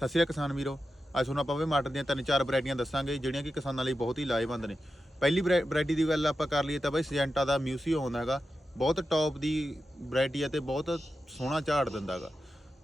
ਸਤਿ ਸ਼੍ਰੀ ਅਕਾਲ ਕਿਸਾਨ ਵੀਰੋ। ਅੱਜ ਤੁਹਾਨੂੰ ਆਪਾਂ ਵੀ ਮਟਰ ਦੀਆਂ ਤਿੰਨ ਚਾਰ ਵੈਰਾਈਟੀਆਂ ਦੱਸਾਂਗੇ, ਜਿਹੜੀਆਂ ਕਿ ਕਿਸਾਨਾਂ ਲਈ ਬਹੁਤ ਹੀ ਲਾਹੇਵੰਦ ਨੇ। ਪਹਿਲੀ ਵੈਰਾਈਟੀ ਦੀ ਗੱਲ ਆਪਾਂ ਕਰ ਲਈਏ ਤਾਂ ਬਈ ਸਜੈਂਟਾ ਦਾ ਮਿਊਸੀਓ ਆਉਂਦਾ ਹੈਗਾ। ਬਹੁਤ ਟੌਪ ਦੀ ਵੈਰਾਈਟੀ ਹੈ ਤੇ ਬਹੁਤ ਸੋਹਣਾ ਝਾੜ ਦਿੰਦਾ ਹੈਗਾ।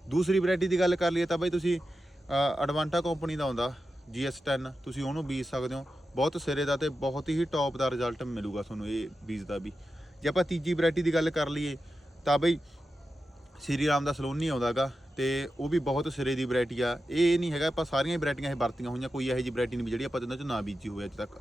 ਦੂਸਰੀ ਵੈਰਾਈਟੀ ਦੀ ਗੱਲ ਕਰ ਲਈਏ ਤਾਂ ਬਈ ਤੁਸੀਂ ਐਡਵਾਂਟਾ ਕੰਪਨੀ ਦਾ ਆਉਂਦਾ GS10 ਤੁਸੀਂ ਉਹਨੂੰ ਬੀਜ ਸਕਦੇ ਹੋ। ਬਹੁਤ ਸਿਰੇ ਦਾ ਤੇ ਬਹੁਤ ਹੀ ਟੌਪ ਦਾ ਰਿਜ਼ਲਟ ਮਿਲੂਗਾ ਤੁਹਾਨੂੰ ਇਹ ਬੀਜ ਦਾ ਵੀ। ਜੇ ਆਪਾਂ ਤੀਜੀ ਵੈਰਾਈਟੀ ਦੀ ਗੱਲ ਕਰ ਲਈਏ ਤਾਂ ਬਈ ਸ਼੍ਰੀ ਰਾਮ ਦਾ ਸਲੋਨੀ ਆਉਂਦਾਗਾ ਤੇ ਉਹ ਵੀ ਬਹੁਤ ਸਿਰੇ ਦੀ ਵੈਰਾਈਟੀ ਆ। ਇਹ ਨਹੀਂ ਹੈਗਾ ਆਪਾਂ ਸਾਰੀਆਂ ਵੈਰਾਈਟੀਆਂ ਇਹ ਵਰਤੀਆਂ ਹੋਈਆਂ, ਕੋਈ ਇਹੋ ਜਿਹੀ ਵੈਰਾਈਟੀ ਨਹੀਂ ਵੀ ਜਿਹੜੀ ਆਪਾਂ ਉਹਨਾਂ 'ਚੋਂ ਨਾ ਬੀਜੀ ਹੋਵੇ ਅੱਜ ਤੱਕ।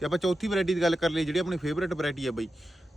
ਤੇ ਆਪਾਂ ਚੌਥੀ ਵੈਰਾਈਟੀ ਦੀ ਗੱਲ ਕਰ ਲਈ ਜਿਹੜੀ ਆਪਣੀ ਫੇਵਰੇਟ ਵੈਰਾਈਟੀ ਆ ਬਈ,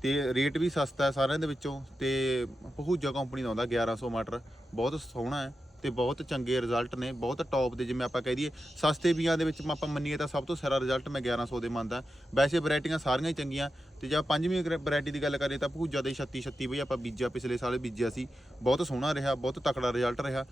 ਤੇ ਰੇਟ ਵੀ ਸਸਤਾ ਹੈ ਸਾਰਿਆਂ ਦੇ ਵਿੱਚੋਂ, ਤੇ ਪਹੂਜਾ ਕੰਪਨੀ ਦਾ ਆਉਂਦਾ 1100 ਮਟਰ, ਬਹੁਤ ਸੋਹਣਾ ਹੈ। ਤੇ ਬਹੁਤ ਚੰਗੇ ਰਿਜ਼ਲਟ ਨੇ, ਬਹੁਤ ਟੌਪ ਦੇ ਜਿਵੇਂ ਆਪਾਂ ਕਹਿ ਦਈਏ, ਸਸਤੇ ਬੀਆਂ ਦੇ ਵਿੱਚ ਆਪਾਂ ਮੰਨੀਏ ਤਾਂ ਸਭ ਤੋਂ ਸਾਰਾ ਰਿਜ਼ਲਟ ਮੈਂ 1100 ਦੇ ਮੰਨਦਾ। ਵੈਸੇ ਵੈਰਾਈਟੀਆਂ ਸਾਰੀਆਂ ਹੀ ਚੰਗੀਆਂ, ਤੇ ਜੇ ਪੰਜਵੀਂ ਵੈਰਾਈਟੀ ਦੀ ਗੱਲ ਕਰੀਏ ਤਾਂ ਭੂਜਾ ਦੇ 36 36 ਬਈ ਆਪਾਂ ਬੀਜਿਆ, ਪਿਛਲੇ ਸਾਲ ਬੀਜਿਆ ਸੀ। ਬਹੁਤ ਸੋਹਣਾ ਰਿਹਾ, ਬਹੁਤ ਤਕੜਾ ਰਿਜ਼ਲਟ ਰਿਹਾ।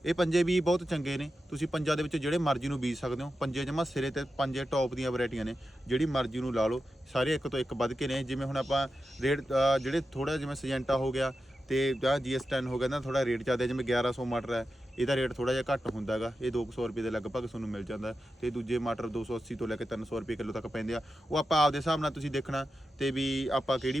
ਇਹ ਪੰਜੇ ਵੀ ਬਹੁਤ ਚੰਗੇ ਨੇ। ਤੁਸੀਂ ਪੰਜਾਂ ਦੇ ਵਿੱਚ ਜਿਹੜੇ ਮਰਜ਼ੀ ਨੂੰ ਬੀਜ ਸਕਦੇ ਹੋ। ਪੰਜੇ ਜਮਾ ਸਿਰੇ ਤੇ ਪੰਜੇ ਟੌਪ ਦੀਆਂ ਵੈਰਾਈਟੀਆਂ ਨੇ। ਜਿਹੜੀ ਮਰਜ਼ੀ ਨੂੰ ਲਾ ਲਓ। ਸਾਰੇ ਇੱਕ ਤੋਂ ਇੱਕ ਵੱਧ ਕੇ ਨੇ। ਜਿਵੇਂ ਹੁਣ ਆਪਾਂ ਰੇਟ ਅਹ, ਜਿਹੜੇ ਥੋੜਾ ਜਿਵੇਂ ਸਜੈਂਟਾ ਹੋ ਗਿਆ ਤੇ ਜਾਂ GS10 ਹੋ ਗਿਆ ਨਾ ਥੋੜਾ ਰੇਟ ਜ਼ਿਆਦਾ ਜਿਵੇਂ 1100 ਮਟਰ ਹੈ, ਇਹਦਾ ਰੇਟ ਥੋੜਾ ਜਿਹਾ ਘੱਟ ਹੁੰਦਾ ਹੁੰਦਾਗਾ ਇਹ 200 ਰੁਪਏ ਦੇ ਲਗਭਗ ਤੁਹਾਨੂੰ ਮਿਲ ਜਾਂਦਾ ਹੈ। ਤੇ ਦੂਜੇ ਮਟਰ 280 ਤੋਂ ਲੈ ਕੇ 300 ਰੁਪਏ ਕਿਲੋ ਤੱਕ ਪੈਂਦੇ ਆ। ਉਹ ਆਪਾਂ ਆਪਦੇ ਹਿਸਾਬ ਨਾਲ ਤੁਸੀਂ ਦੇਖਣਾ ਤੇ ਵੀ ਆਪਾਂ ਕਿਹੜੀ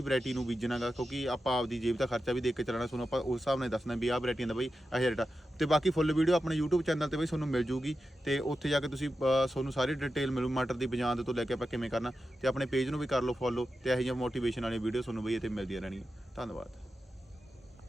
ਵੈਰਾਈਟੀ ਨੂੰ ਬੀਜਣਾਗਾ ਕਿਉਂਕਿ ਆਪਾਂ ਆਪਦੀ ਜੇਬ ਦਾ ਖਰਚਾ ਵੀ ਦੇਖ ਕੇ ਚੱਲਣਾ। ਤੁਹਾਨੂੰ ਆਪਾਂ ਉਸ ਹਿਸਾਬ ਨਾਲ ਦੱਸਣਾ ਵੀ ਆਹ ਵੈਰਾਈਟੀਆਂ ਦਾ ਬਈ ਇਹ ਰੇਟ ਆ। ਤੇ ਬਾਕੀ ਫੁੱਲ ਵੀਡੀਓ ਆਪਣੇ YouTube ਚੈਨਲ ਤੇ ਬਈ ਤੁਹਾਨੂੰ ਮਿਲ ਜੂਗੀ। ਤੇ ਉੱਥੇ ਜਾ ਕੇ ਤੁਸੀਂ ਤੁਹਾਨੂੰ ਸਾਰੀ ਡਿਟੇਲ ਮਿਲੂ, ਮਟਰ ਦੀ ਬਜਾਂਦ ਤੋਂ ਲੈ ਕੇ ਆਪਾਂ ਕਿਵੇਂ ਕਰਨਾ। ਤੇ ਆਪਣੇ ਪੇਜ ਨੂੰ ਵੀ ਕਰ ਲਓ ਫੋਲੋ ਤੇ ਇਹੋ ਜਿਹੀਆਂ ਮੋਟੀਵੇਸ਼ਨ ਵਾਲੀਆਂ ਵੀਡੀਓ ਤੁਹਾਨੂੰ ਬਈ ਇੱਥੇ ਮਿਲਦੀਆਂ ਰਹਿਣੀਆਂ ਧੰਨਵਾਦ।